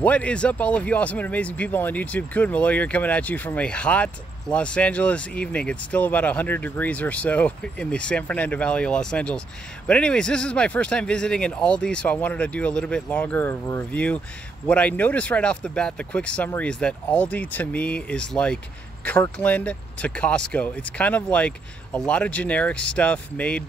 What is up, all of you awesome and amazing people on YouTube? Cooter Malloy here coming at you from a hot Los Angeles evening. It's still about 100 degrees or so in the San Fernando Valley of Los Angeles. But anyways, this is my first time visiting an Aldi, so I wanted to do a little bit longer of a review. What I noticed right off the bat, the quick summary is that Aldi to me is like Kirkland to Costco. It's kind of like a lot of generic stuff made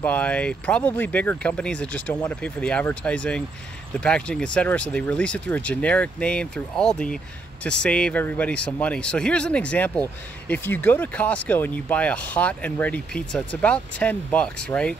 by probably bigger companies that just don't want to pay for the advertising, the packaging, etc. So they release it through a generic name through Aldi to save everybody some money. So here's an example. If you go to Costco and you buy a hot and ready pizza, it's about 10 bucks, right?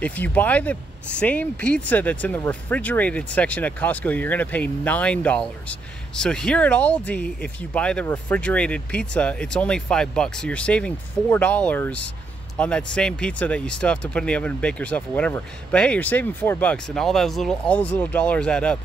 If you buy the same pizza that's in the refrigerated section at Costco, you're gonna pay $9. So here at Aldi, if you buy the refrigerated pizza, it's only five bucks. So you're saving $4 on that same pizza that you still have to put in the oven and bake yourself or whatever. But hey, you're saving four bucks and all those little all those little dollars add up.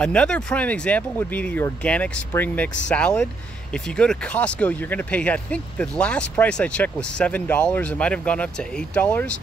Another prime example would be the organic spring mix salad. If you go to Costco, you're gonna pay, I think the last price I checked was $7. It might have gone up to $8.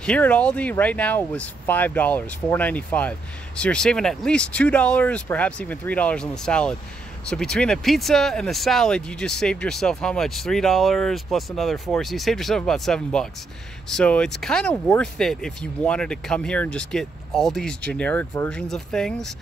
Here at Aldi right now it was $5, $4.95. So you're saving at least $2, perhaps even $3 on the salad. So between the pizza and the salad, you just saved yourself how much? Three dollars plus another four. So you saved yourself about seven bucks. So it's kind of worth it if you wanted to come here and just get all these generic versions of things.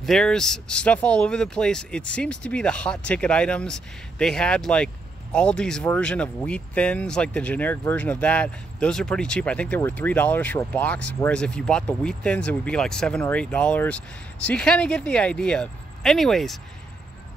There's stuff all over the place. It seems to be the hot ticket items. They had like Aldi's version of wheat thins, like the generic version of that, those are pretty cheap. I think they were three dollars for a box. Whereas if you bought the wheat thins, it would be like seven or eight dollars. So you kind of get the idea. Anyways,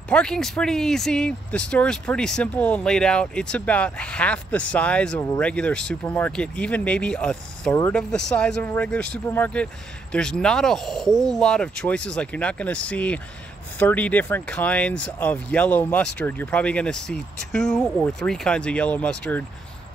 Parking's pretty easy. The store is pretty simple and laid out. It's about half the size of a regular supermarket, even maybe a third of the size of a regular supermarket. There's not a whole lot of choices. Like you're not going to see 30 different kinds of yellow mustard. You're probably going to see two or three kinds of yellow mustard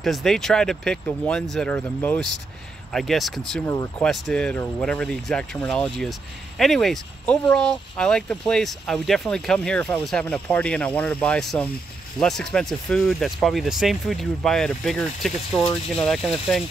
because they try to pick the ones that are the most I guess consumer requested or whatever the exact terminology is. Anyways, overall, I like the place. I would definitely come here if I was having a party and I wanted to buy some less expensive food. That's probably the same food you would buy at a bigger ticket store, you know, that kind of thing.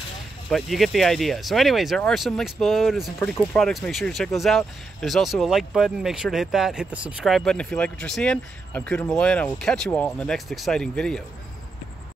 But you get the idea. So anyways, there are some links below to some pretty cool products. Make sure to check those out. There's also a like button. Make sure to hit that. Hit the subscribe button if you like what you're seeing. I'm Cooter Malloy and I will catch you all in the next exciting video.